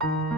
could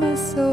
my soul.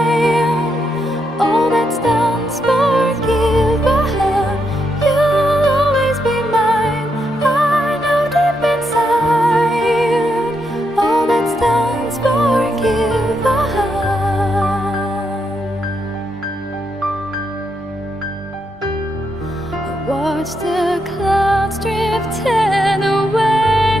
watch the clouds drifting away.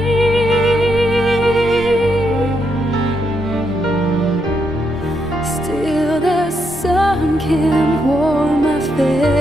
Still, the sun can warm my face.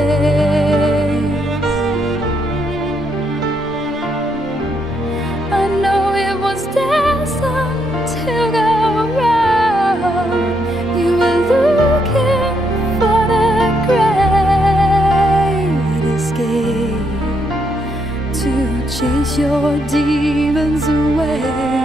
your demons away.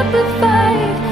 up a fight.